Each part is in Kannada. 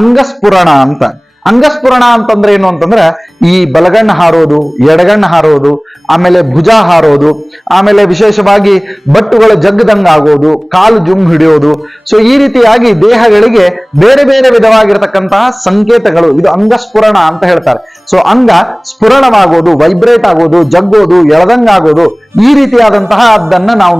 ಅಂಗಸ್ಫುರಣ ಅಂತ. ಅಂಗಸ್ಫುರಣ ಅಂತಂದ್ರೆ ಏನು ಅಂತಂದ್ರೆ ಈ ಬಲಗಣ್ಣ ಹಾರೋದು, ಎಡಗಣ್ಣ ಹಾರೋದು, ಆಮೇಲೆ ಭುಜ ಹಾರೋದು, ಆಮೇಲೆ ವಿಶೇಷವಾಗಿ ಬಟ್ಟುಗಳು ಜಗ್ಗದಂಗ ಆಗೋದು, ಕಾಲು ಜುಮ್ ಹಿಡಿಯೋದು. ಸೊ ಈ ರೀತಿಯಾಗಿ ದೇಹಗಳಿಗೆ ಬೇರೆ ಬೇರೆ ವಿಧವಾಗಿರತಕ್ಕಂತಹ ಸಂಕೇತಗಳು, ಇದು ಅಂಗಸ್ಫುರಣ ಅಂತ ಹೇಳ್ತಾರೆ. ಸೊ ಅಂಗ ಸ್ಫುರಣವಾಗೋದು ವೈಬ್ರೇಟ್ ಆಗೋದು, ಜಗ್ಗೋದು, ಎಳದಂಗಾಗೋದು, ಈ ರೀತಿಯಾದಂತಹ ಅದನ್ನ ನಾವು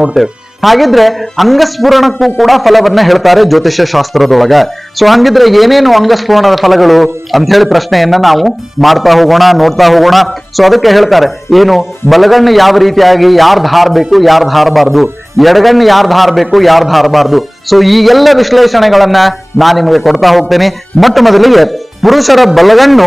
ನೋಡ್ತೇವೆ. ಹಾಗಿದ್ರೆ ಅಂಗಸ್ಫುರಣಕ್ಕೂ ಕೂಡ ಫಲವನ್ನ ಹೇಳ್ತಾರೆ ಜ್ಯೋತಿಷ್ಯ ಶಾಸ್ತ್ರದೊಳಗ. ಸೊ ಹಂಗಿದ್ರೆ ಏನೇನು ಅಂಗಸ್ಫುರಣದ ಫಲಗಳು ಅಂತ ಹೇಳಿ ಪ್ರಶ್ನೆಯನ್ನ ನಾವು ಮಾಡ್ತಾ ಹೋಗೋಣ, ನೋಡ್ತಾ ಹೋಗೋಣ. ಸೊ ಅದಕ್ಕೆ ಹೇಳ್ತಾರೆ, ಏನು ಬಲಗಣ್ಣ ಯಾವ ರೀತಿಯಾಗಿ ಯಾರ್ದು ಹಾರಬೇಕು ಯಾರ್ದು ಹಾರಬಾರ್ದು ಎಡಗಣ್ಣು ಯಾರ್ದು ಹಾರಬೇಕು ಯಾರ್ದು ಹಾರಬಾರ್ದು ಸೊ ಈ ಎಲ್ಲ ವಿಶ್ಲೇಷಣೆಗಳನ್ನ ನಾನು ನಿಮಗೆ ಕೊಡ್ತಾ ಹೋಗ್ತೇನೆ. ಮೊಟ್ಟ ಮೊದಲಿಗೆ ಪುರುಷರ ಬಲಗಣ್ಣು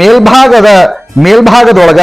ಮೇಲ್ಭಾಗದ, ಮೇಲ್ಭಾಗದೊಳಗ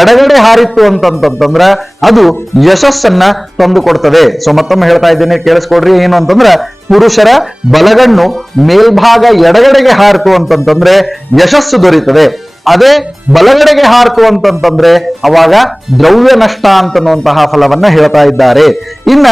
ಎಡಗಡೆ ಹಾರಿತ್ತು ಅಂತಂತಂದ್ರ ಅದು ಯಶಸ್ಸನ್ನ ತಂದು ಕೊಡ್ತದೆ ಸೊ ಮತ್ತೊಮ್ಮೆ ಹೇಳ್ತಾ ಇದ್ದೇನೆ, ಕೇಳಿಸ್ಕೊಡ್ರಿ. ಏನು ಅಂತಂದ್ರ, ಪುರುಷರ ಬಲಗಣ್ಣು ಮೇಲ್ಭಾಗ ಎಡಗಡೆಗೆ ಹಾರಿತು ಅಂತಂತಂದ್ರೆ ಯಶಸ್ಸು ದೊರೀತದೆ. ಅದೇ ಬಲಗಡೆಗೆ ಹಾರ್ತು ಅಂತಂತಂದ್ರೆ ಅವಾಗ ದ್ರವ್ಯ ನಷ್ಟ ಅಂತನ್ನುವಂತಹ ಫಲವನ್ನ ಹೇಳ್ತಾ ಇದ್ದಾರೆ. ಇನ್ನ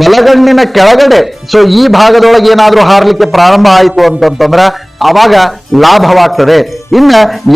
ಬಲಗಣ್ಣಿನ ಕೆಳಗಡೆ ಸೊ ಈ ಭಾಗದೊಳಗೆ ಏನಾದ್ರೂ ಹಾರ್ಲಿಕ್ಕೆ ಪ್ರಾರಂಭ ಆಯಿತು ಅಂತಂತಂದ್ರ ಅವಾಗ ಲಾಭವಾಗ್ತದೆ. ಇನ್ನ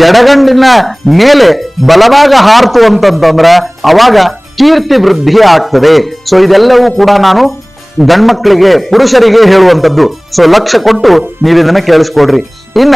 ಎಡಗಣ್ಣಿನ ಮೇಲೆ ಬಲವಾಗ ಹಾರ್ತು ಅಂತಂತಂದ್ರ ಅವಾಗ ಕೀರ್ತಿ ವೃದ್ಧಿ ಆಗ್ತದೆ. ಸೊ ಇದೆಲ್ಲವೂ ಕೂಡ ನಾನು ಗಂಡ್ಮಕ್ಳಿಗೆ, ಪುರುಷರಿಗೆ ಹೇಳುವಂತದ್ದು ಸೊ ಲಕ್ಷ್ಯ ಕೊಟ್ಟು ನೀವು ಇದನ್ನ ಕೇಳಿಸ್ಕೊಡ್ರಿ. ಇನ್ನ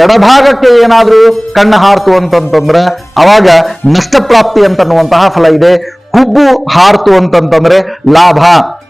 ಎಡಭಾಗಕ್ಕೆ ಏನಾದ್ರೂ ಕಣ್ಣು ಹಾರ್ತು ಅಂತಂತಂದ್ರೆ ಅವಾಗ ನಷ್ಟಪ್ರಾಪ್ತಿ ಅಂತನ್ನುವಂತಹ ಫಲ ಇದೆ. ಹುಬ್ಬು ಹಾರ್ತು ಅಂತಂತಂದ್ರೆ ಲಾಭ.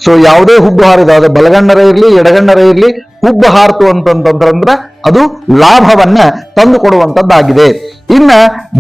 ಸೊ ಯಾವುದೇ ಹುಬ್ಬು ಹಾರಿದ, ಅದು ಬಲಗಣ್ಣರೇ ಇರಲಿ, ಎಡಗಣ್ಣರ ಇರಲಿ, ಹುಬ್ಬು ಹಾರತು ಅಂತಂತಂದ್ರ ಅದು ಲಾಭವನ್ನ ತಂದು ಕೊಡುವಂತದ್ದಾಗಿದೆ ಇನ್ನ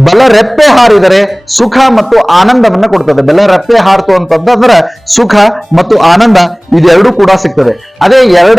ಬಲರೆಪ್ಪೆ ಹಾರಿದರೆ ಸುಖ ಮತ್ತು ಆನಂದವನ್ನ ಕೊಡ್ತದೆ. ಬಲರೆಪ್ಪೆ ಹಾರತು ಅಂತಂದ್ರೆ ಸುಖ ಮತ್ತು ಆನಂದ ಇದೆರಡೂ ಕೂಡ ಸಿಗ್ತದೆ. ಅದೇ ಎರಡ,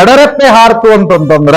ಎಡರೆಪ್ಪೆ ಹಾರತು ಅಂತಂತಂದ್ರ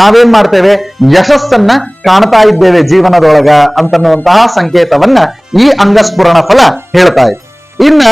ನಾವೇನ್ ಮಾಡ್ತೇವೆ? ಯಶಸ್ಸನ್ನ ಕಾಣ್ತಾ ಇದ್ದೇವೆ ಜೀವನದೊಳಗ ಅಂತನ್ನುವಂತಹ ಸಂಕೇತವನ್ನ ಈ ಅಂಗಸ್ಫುರಣ ಫಲ ಹೇಳ್ತಾ ಇತ್ತು ಇನ್ನ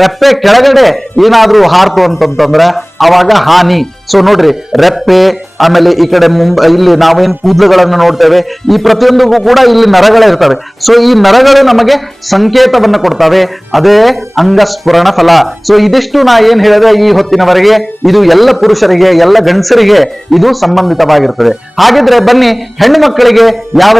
ರೆಪ್ಪೆ ಕೆಳಗಡೆ ಏನಾದ್ರೂ ಹಾರ್ತು ಅಂತಂತಂದ್ರೆ ಅವಾಗ ಹಾನಿ. ಸೊ ನೋಡ್ರಿ, ರೆಪ್ಪೆ, ಆಮೇಲೆ ಈ ಕಡೆ ಮುಂಬ, ಇಲ್ಲಿ ನಾವೇನ್ ಕೂದಲುಗಳನ್ನು ನೋಡ್ತೇವೆ, ಈ ಪ್ರತಿಯೊಂದಕ್ಕೂ ಕೂಡ ಇಲ್ಲಿ ನರಗಳೇ ನರಗಳಿರ್ತವೆ ಸೊ ಈ ನರಗಳು ನಮಗೆ ಸಂಕೇತವನ್ನ ಕೊಡ್ತವೆ. ಅದೇ ಅಂಗಸ್ಫುರಣ ಫಲ. ಸೊ ಇದಿಷ್ಟು ನಾ ಏನ್ ಹೇಳಿದ್ರೆ ಈ ಹೊತ್ತಿನವರೆಗೆ, ಇದು ಎಲ್ಲ ಪುರುಷರಿಗೆ, ಎಲ್ಲ ಗಂಡಸರಿಗೆ ಇದು ಸಂಬಂಧಿತವಾಗಿರ್ತದೆ. ಹಾಗಿದ್ರೆ ಬನ್ನಿ, ಹೆಣ್ಣು ಮಕ್ಕಳಿಗೆ ಯಾವ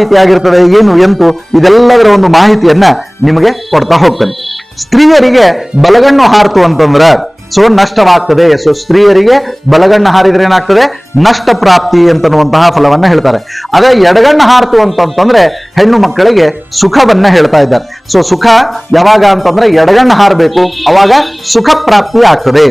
ರೀತಿಯಾಗಿರ್ತದೆ ಏನು, ಎಂತು, ಇದೆಲ್ಲದರ ಒಂದು ಮಾಹಿತಿಯನ್ನ ನಿಮಗೆ ಕೊಡ್ತಾ ಹೋಗ್ತೇನೆ. ಸ್ತ್ರೀಯರಿಗೆ ಬಲಗಣ್ಣು ಹಾರ್ತು ಅಂತಂದ್ರ ಸೊ ನಷ್ಟವಾಗ್ತದೆ. ಸೊ ಸ್ತ್ರೀಯರಿಗೆ ಬಲಗಣ್ಣು ಹಾರಿದ್ರೆ ಏನಾಗ್ತದೆ? ನಷ್ಟ ಪ್ರಾಪ್ತಿ ಅಂತನ್ನುವಂತಹ ಫಲವನ್ನ ಹೇಳ್ತಾರೆ. ಅದೇ ಎಡಗಣ್ಣು ಹಾರ್ತು ಅಂತಂತಂದ್ರೆ ಹೆಣ್ಣು ಮಕ್ಕಳಿಗೆ ಸುಖವನ್ನ ಹೇಳ್ತಾ ಇದ್ದಾರೆ. ಸೊ ಸುಖ ಯಾವಾಗ ಅಂತಂದ್ರೆ ಎಡಗಣ್ಣು ಹಾರಬೇಕು, ಅವಾಗ ಸುಖ ಪ್ರಾಪ್ತಿ ಆಗ್ತದೆ.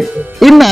ಇನ್ನ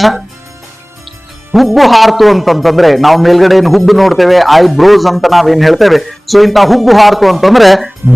ಹುಬ್ಬು ಹಾರ್ತು ಅಂತಂತಂದ್ರೆ ನಾವು ಮೇಲ್ಗಡೆ ಏನು ಹುಬ್ಬು ನೋಡ್ತೇವೆ, ಐ ಬ್ರೋಸ್ ಅಂತ ನಾವೇನ್ ಹೇಳ್ತೇವೆ. ಸೊ ಇಂತಹ ಹುಬ್ಬು ಹಾರ್ತು ಅಂತಂದ್ರೆ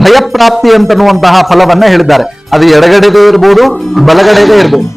ಭಯಪ್ರಾಪ್ತಿ ಅಂತನ್ನುವಂತಹ ಫಲವನ್ನ ಹೇಳಿದ್ದಾರೆ. ಅದು ಎಡಗಡೆಗೂ ಇರ್ಬೋದು, ಬಲಗಡೆಗೂ ಇರ್ಬೋದು.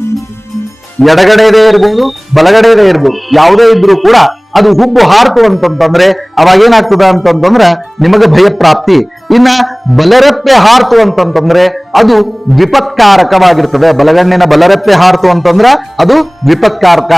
ಎಡಗಡೆದೇ ಇರ್ಬೋದು ಬಲಗಡೆದೇ ಇರ್ಬೋದು. ಯಾವುದೇ ಇದ್ರೂ ಕೂಡ ಅದು ಹುಬ್ಬು ಹಾರ್ತು ಅಂತಂತಂದ್ರೆ ಅವಾಗ ಏನಾಗ್ತದ ಅಂತಂತಂದ್ರ ನಿಮಗೆ ಭಯಪ್ರಾಪ್ತಿ. ಇನ್ನ ಬಲರೆಪ್ಪೆ ಹಾರ್ತು ಅಂತಂತಂದ್ರೆ ಅದು ವಿಪತ್ಕಾರಕವಾಗಿರ್ತದೆ. ಬಲಗಣ್ಣಿನ ಬಲರೆಪ್ಪೆ ಹಾರ್ತು ಅಂತಂದ್ರ ಅದು ವಿಪತ್ಕಾರಕ.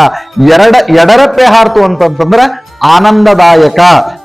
ಎರಡ, ಎಡರೆಪ್ಪೆ ಹಾರ್ತು ಅಂತಂತಂದ್ರ ಆನಂದದಾಯಕ.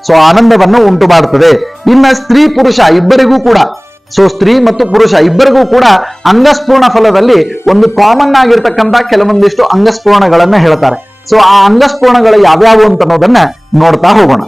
ಸೊ ಆನಂದವನ್ನು ಉಂಟು ಮಾಡ್ತದೆ ಇನ್ನ ಸ್ತ್ರೀ ಪುರುಷ ಇಬ್ಬರಿಗೂ ಕೂಡ ಸೊ ಸ್ತ್ರೀ ಮತ್ತು ಪುರುಷ ಇಬ್ಬರಿಗೂ ಕೂಡ ಅಂಗಸ್ಪೂರ್ಣ ಫಲದಲ್ಲಿ ಒಂದು ಕಾಮನ್ ಆಗಿರ್ತಕ್ಕಂತ ಕೆಲವೊಂದಿಷ್ಟು ಅಂಗಸ್ಫೂರ್ಣಗಳನ್ನ ಹೇಳ್ತಾರೆ. ಸೊ ಆ ಅಂಗಸ್ಪೂರ್ಣಗಳು ಯಾವ್ಯಾವು ಅಂತ ಅನ್ನೋದನ್ನ ನೋಡ್ತಾ ಹೋಗೋಣ.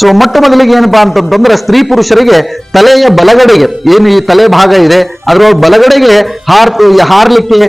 ಸೊ ಮೊಟ್ಟ ಮೊದಲಿಗೆ ಏನಪ್ಪಾ ಅಂತಂತಂದ್ರೆ ಸ್ತ್ರೀ ಪುರುಷರಿಗೆ ತಲೆಯ ಬಲಗಡೆಗೆ, ಏನು ಈ ತಲೆ ಭಾಗ ಇದೆ ಅದರ ಬಲಗಡೆಗೆ ಹಾರ್ ಹಾರ್ಲಿಕ್ಕೆ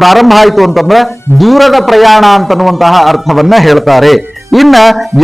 ಪ್ರಾರಂಭ ಆಯಿತು ಅಂತಂದ್ರೆ ದೂರದ ಪ್ರಯಾಣ ಅಂತನ್ನುವಂತಹ ಅರ್ಥವನ್ನ ಹೇಳ್ತಾರೆ. ಇನ್ನ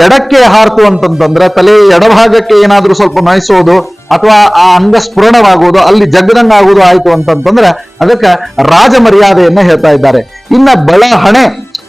ಎಡಕ್ಕೆ ಹಾರ್ತು ಅಂತಂತಂದ್ರೆ ತಲೆ ಎಡಭಾಗಕ್ಕೆ ಏನಾದ್ರೂ ಸ್ವಲ್ಪ ನೋಯಿಸೋದು ಅಥವಾ ಆ ಅಂಗ ಸ್ಫುರಣವಾಗುವುದು ಅಲ್ಲಿ ಜಗ್ಗದಂಗ ಆಗುವುದು ಆಯ್ತು ಅಂತಂತಂದ್ರೆ ಅದಕ್ಕೆ ರಾಜ ಮರ್ಯಾದೆಯನ್ನ ಹೇಳ್ತಾ ಇದ್ದಾರೆ. ಇನ್ನ ಬಳ ಹಣೆ.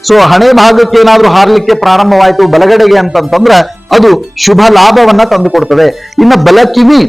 ಸೊ ಹಣೆ ಭಾಗಕ್ಕೆ ಏನಾದ್ರೂ ಹಾರ್ಲಿಕ್ಕೆ ಪ್ರಾರಂಭವಾಯಿತು, ಬಲಗಡೆಗೆ ಅಂತಂತಂದ್ರ ಅದು ಶುಭ ಲಾಭವನ್ನ ತಂದು ಕೊಡ್ತದೆ ಇನ್ನ ಬಲ ಕಿವಿ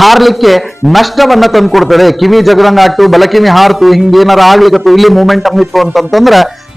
ಹಾರ್ಲಿಕ್ಕೆ ನಷ್ಟವನ್ನ ತಂದು ಕೊಡ್ತದೆ ಕಿವಿ ಜಗದಂಗ ಆಗ್ತು ಬಲಕಿವಿ ಹಾರ್ತು, ಹಿಂಗೇನಾರ ಆಗ್ಲಿಕ್ಕೆ ಇಲ್ಲಿ ಮೂಮೆಂಟಮ್ ಇತ್ತು ಅಂತಂತಂದ್ರ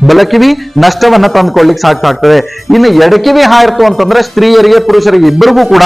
ಬಲಕಿವಿ ನಷ್ಟವನ್ನ ತಂದ್ಕೊಳ್ಲಿಕ್ಕೆ ಸಾಕಾಗ್ತದೆ ಇನ್ನು ಎಡಕಿವಿ ಹಾರ್ತು ಅಂತಂದ್ರೆ ಸ್ತ್ರೀಯರಿಗೆ ಪುರುಷರಿಗೆ ಇಬ್ಬರಿಗೂ ಕೂಡ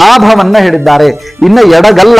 ಲಾಭವನ್ನ ಹೇಳಿದ್ದಾರೆ. ಇನ್ನು ಎಡಗಲ್ಲ,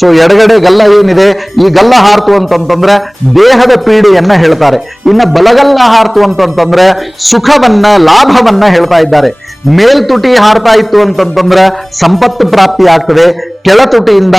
ಸೊ ಎಡಗಡೆ ಗಲ್ಲ ಏನಿದೆ? ಈ ಗಲ್ಲ ಹಾರ್ತು ಅಂತಂತಂದ್ರೆ ದೇಹದ ಪೀಡೆಯನ್ನ ಹೇಳ್ತಾರೆ. ಇನ್ನ ಬಲಗಲ್ಲ ಹಾರ್ತು ಅಂತಂತಂದ್ರೆ ಸುಖವನ್ನ, ಲಾಭವನ್ನ ಹೇಳ್ತಾ ಇದ್ದಾರೆ. ಮೇಲ್ತುಟಿ ಹಾರ್ತಾ ಇತ್ತು ಅಂತಂತಂದ್ರೆ ಸಂಪತ್ತು ಪ್ರಾಪ್ತಿ ಆಗ್ತದೆ. ಕೆಳತುಟಿಯಿಂದ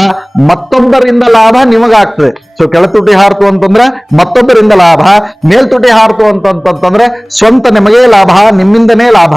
ಮತ್ತೊಬ್ಬರಿಂದ ಲಾಭ ನಿಮಗಾಗ್ತದೆ. ಸೊ ಕೆಳತುಟಿ ಹಾರ್ತು ಅಂತಂದ್ರೆ ಮತ್ತೊಬ್ಬರಿಂದ ಲಾಭ, ಮೇಲ್ತುಟಿ ಹಾರ್ತು ಅಂತಂತಂದ್ರೆ ಸ್ವಂತ ನಿಮಗೆ ಲಾಭ, ನಿಮ್ಮಿಂದನೇ ಲಾಭ.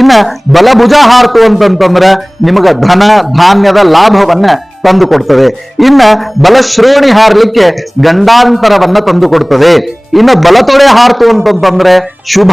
ಇನ್ನ ಬಲಭುಜ ಹಾರ್ತು ಅಂತಂತಂದ್ರೆ ನಿಮಗ ಧನ, ಧಾನ್ಯದ ಲಾಭವನ್ನ ತಂದು ಕೊಡ್ತದೆ ಇನ್ನ ಬಲಶ್ರೋಣಿ ಹಾರ್ಲಿಕ್ಕೆ ಗಂಡಾಂತರವನ್ನ ತಂದು ಕೊಡ್ತದೆ ಇನ್ನ ಬಲತೊಡೆ ಹಾರ್ತು ಅಂತಂತಂದ್ರೆ ಶುಭ,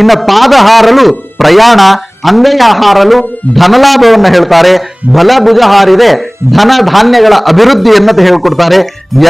ಇನ್ನ ಪಾದ ಹಾರಲು ಪ್ರಯಾಣ ಅಂಗೈಯ ಹಾರಲು ಧನಲಾಭವನ್ನು ಹೇಳ್ತಾರೆ ಬಲಭುಜ ಹಾರಿದೆ ಧನ ಧಾನ್ಯಗಳ ಅಭಿವೃದ್ಧಿಯನ್ನ ಹೇಳ್ಕೊಡ್ತಾರೆ.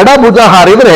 ಎಡಭುಜ ಹಾರಿದ್ರೆ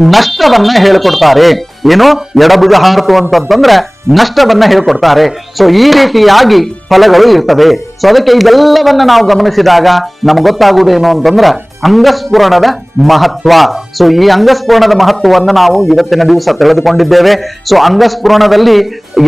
ನಷ್ಟವನ್ನ ಹೇಳ್ಕೊಡ್ತಾರೆ. ಏನು ಎಡಭುಜ ಹಾರತು ಅಂತಂತಂದ್ರೆ ನಷ್ಟವನ್ನ ಹೇಳ್ಕೊಡ್ತಾರೆ. ಸೊ ಈ ರೀತಿಯಾಗಿ ಫಲಗಳು ಇರ್ತವೆ. ಸೊ ಅದಕ್ಕೆ ಇದೆಲ್ಲವನ್ನ ನಾವು ಗಮನಿಸಿದಾಗ ನಮ್ಗೆ ಗೊತ್ತಾಗುವುದು ಏನು ಅಂತಂದ್ರೆ ಅಂಗಸ್ಫುರಣದ ಮಹತ್ವ. ಸೊ ಈ ಅಂಗಸ್ಫುರಣದ ಮಹತ್ವವನ್ನು ನಾವು ಇವತ್ತಿನ ದಿವಸ ತಿಳಿದುಕೊಂಡಿದ್ದೇವೆ. ಸೊ ಅಂಗಸ್ಫುರಣದಲ್ಲಿ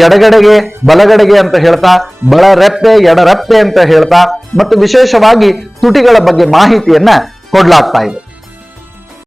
ಎಡಗಡೆಗೆ, ಬಲಗಡೆಗೆ ಅಂತ ಹೇಳ್ತಾ, ಬಲರೆಪ್ಪೆ, ಎಡರೆಪ್ಪೆ ಅಂತ ಹೇಳ್ತಾ, ಮತ್ತು ವಿಶೇಷವಾಗಿ ತುಟಿಗಳ ಬಗ್ಗೆ ಮಾಹಿತಿಯನ್ನ ಕೊಡ್ಲಾಗ್ತಾ ಇದೆ.